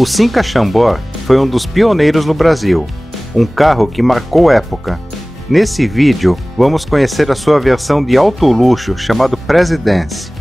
O Cinca Chambord foi um dos pioneiros no Brasil, um carro que marcou época. Nesse vídeo, vamos conhecer a sua versão de alto luxo chamado Presidence,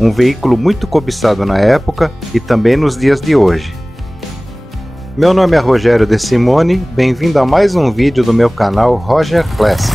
um veículo muito cobiçado na época e também nos dias de hoje. Meu nome é Rogério De Simone, bem-vindo a mais um vídeo do meu canal Roger Classic.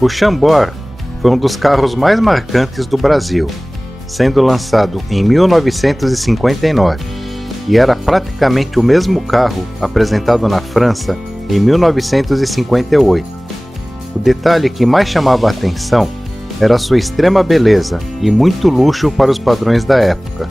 O Chambord foi um dos carros mais marcantes do Brasil sendo lançado em 1959 e era praticamente o mesmo carro apresentado na França em 1958. O detalhe que mais chamava a atenção era sua extrema beleza e muito luxo para os padrões da época.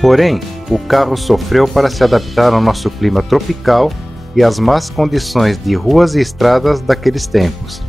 Porém, o carro sofreu para se adaptar ao nosso clima tropical e às más condições de ruas e estradas daqueles tempos.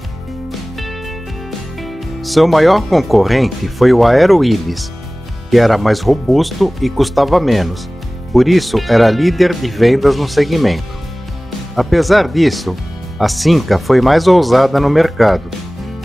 Seu maior concorrente foi o Aero Willys, que era mais robusto e custava menos, por isso era líder de vendas no segmento. Apesar disso, a Cinca foi mais ousada no mercado,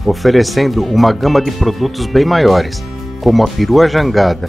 oferecendo uma gama de produtos bem maiores, como a perua jangada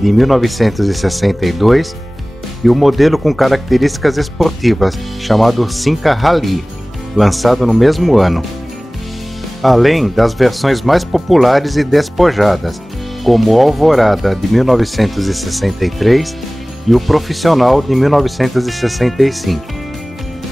de 1962 e o modelo com características esportivas chamado Cinca Rally, lançado no mesmo ano. Além das versões mais populares e despojadas, como Alvorada de 1963 e o Profissional de 1965.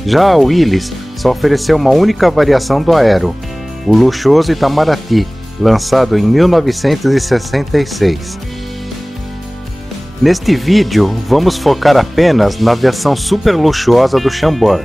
Já a Willys só ofereceu uma única variação do Aero, o luxuoso Itamaraty, lançado em 1966. Neste vídeo, vamos focar apenas na versão super luxuosa do Chambord,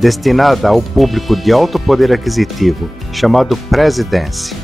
destinada ao público de alto poder aquisitivo, chamado Presidence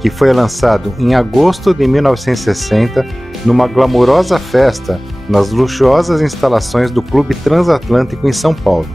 que foi lançado em agosto de 1960 numa glamourosa festa nas luxuosas instalações do Clube Transatlântico em São Paulo.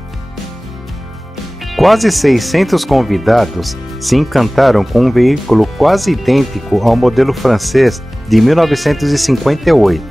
Quase 600 convidados se encantaram com um veículo quase idêntico ao modelo francês de 1958.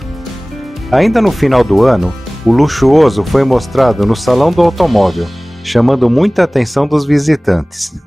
Ainda no final do ano, o luxuoso foi mostrado no Salão do Automóvel, chamando muita atenção dos visitantes.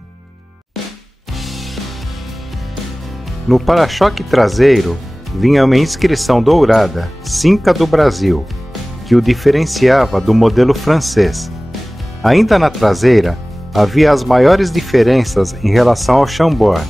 No para-choque traseiro vinha uma inscrição dourada, Cinca do Brasil, que o diferenciava do modelo francês. Ainda na traseira havia as maiores diferenças em relação ao Chambord,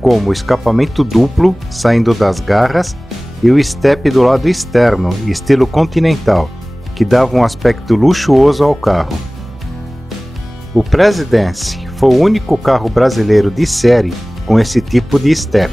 como o escapamento duplo saindo das garras e o step do lado externo, estilo continental, que dava um aspecto luxuoso ao carro. O Presidence foi o único carro brasileiro de série com esse tipo de step.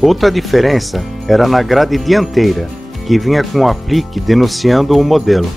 Outra diferença era na grade dianteira, que vinha com um aplique denunciando o modelo.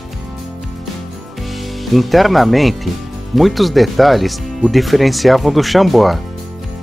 Internamente, muitos detalhes o diferenciavam do Chambord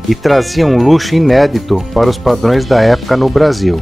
e traziam um luxo inédito para os padrões da época no Brasil,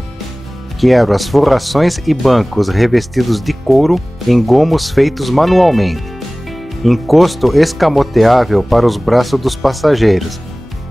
que eram as forrações e bancos revestidos de couro em gomos feitos manualmente, encosto escamoteável para os braços dos passageiros,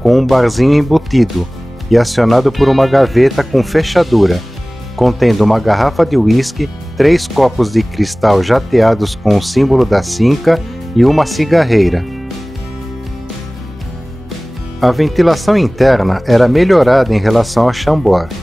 com um barzinho embutido e acionado por uma gaveta com fechadura, contendo uma garrafa de uísque, três copos de cristal jateados com o símbolo da Cinca e uma cigarreira. A ventilação interna era melhorada em relação ao Chambord.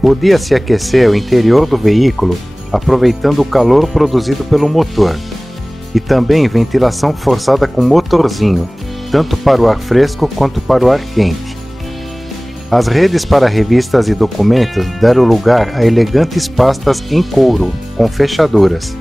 Podia-se aquecer o interior do veículo aproveitando o calor produzido pelo motor, e também ventilação forçada com motorzinho, tanto para o ar fresco quanto para o ar quente. As redes para revistas e documentos deram lugar a elegantes pastas em couro, com fechaduras.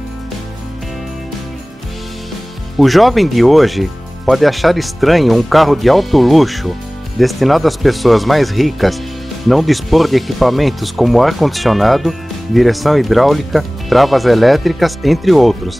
O jovem de hoje pode achar estranho um carro de alto luxo, destinado às pessoas mais ricas, não dispor de equipamentos como ar-condicionado, direção hidráulica, travas elétricas, entre outros,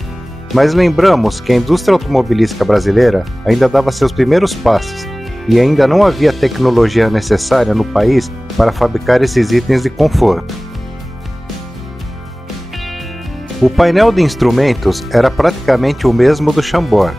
mas lembramos que a indústria automobilística brasileira ainda dava seus primeiros passos e ainda não havia tecnologia necessária no país para fabricar esses itens de conforto. O painel de instrumentos era praticamente o mesmo do Chambord,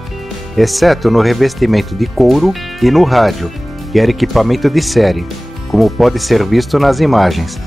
exceto no revestimento de couro e no rádio, que era equipamento de série, como pode ser visto nas imagens.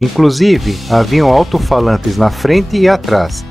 Inclusive, haviam alto-falantes na frente e atrás,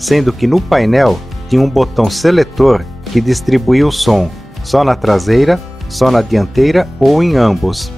sendo que no painel tinha um botão seletor que distribuía o som só na traseira, só na dianteira ou em ambos.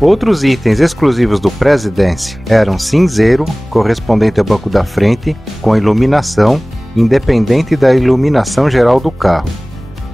Outros itens exclusivos do Presidence eram cinzeiro, correspondente ao banco da frente, com iluminação, independente da iluminação geral do carro.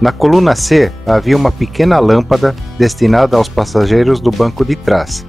Na coluna C havia uma pequena lâmpada destinada aos passageiros do banco de trás,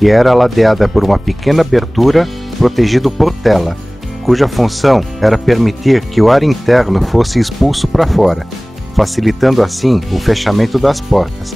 e era ladeada por uma pequena abertura protegido por tela, cuja função era permitir que o ar interno fosse expulso para fora, facilitando assim o fechamento das portas.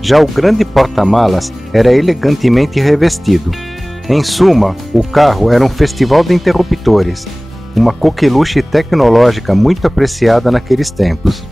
Já o grande porta-malas era elegantemente revestido. Em suma, o carro era um festival de interruptores, uma coqueluche tecnológica muito apreciada naqueles tempos.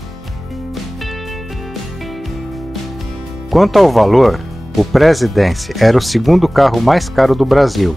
Quanto ao valor, o Presidence era o segundo carro mais caro do Brasil,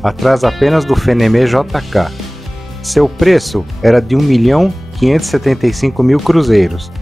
atrás apenas do Fenemé JK. Seu preço era de 1 milhão 575 mil cruzeiros.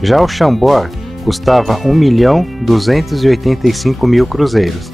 Já o Chambord custava 1 milhão 285 mil cruzeiros.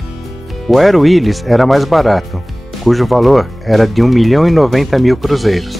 O Aero Willis era mais barato, cujo valor era de 1 milhão e 90 mil cruzeiros.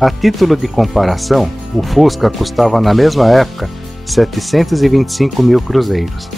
A título de comparação, o Fusca custava na mesma época 725 mil cruzeiros.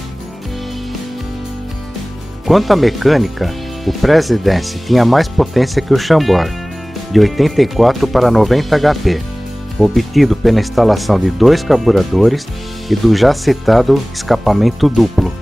Quanto à mecânica, o Presidence tinha mais potência que o Chambord, de 84 para 90 HP, obtido pela instalação de dois carburadores e do já citado escapamento duplo.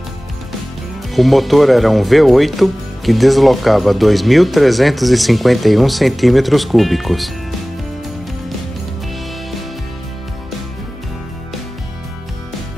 O motor era um V8 que deslocava 2.351 cm3.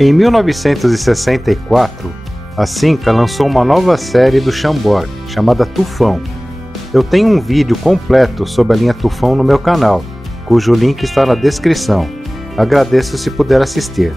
Em 1964, a Simca lançou uma nova série do Chambord, chamada Tufão. Eu tenho um vídeo completo sobre a linha Tufão no meu canal, cujo link está na descrição. Agradeço se puder assistir.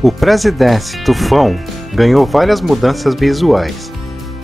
O Presidence Tufão ganhou várias mudanças visuais,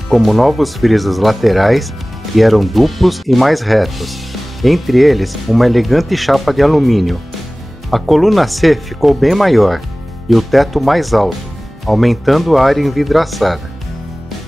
como novos frisos laterais que eram duplos e mais retos, entre eles uma elegante chapa de alumínio a coluna C ficou bem maior e o teto mais alto, aumentando a área envidraçada.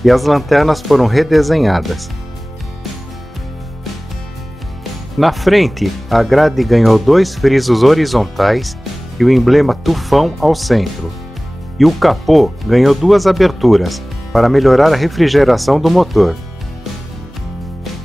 E as lanternas foram redesenhadas. Na frente, a grade ganhou dois frisos horizontais e o emblema tufão ao centro. E o capô ganhou duas aberturas para melhorar a refrigeração do motor.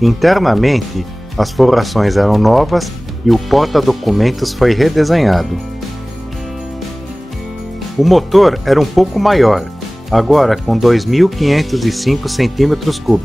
Internamente, as forrações eram novas e o porta-documentos foi redesenhado. O motor era um pouco maior, agora com 2.505 cm3,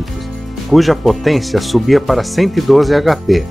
cuja potência subia para 112 HP,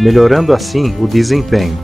melhorando assim o desempenho.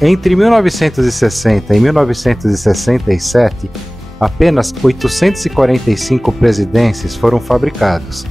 Entre 1960 e 1967, apenas 845 presidências foram fabricados.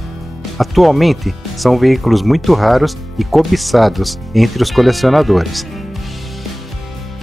Atualmente, são veículos muito raros e cobiçados entre os colecionadores.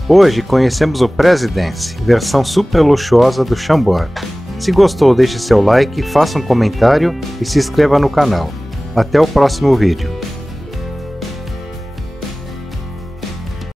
Hoje conhecemos o Presidence, versão super luxuosa do Chambord. Se gostou, deixe seu like, faça um comentário e se inscreva no canal. Até o próximo vídeo.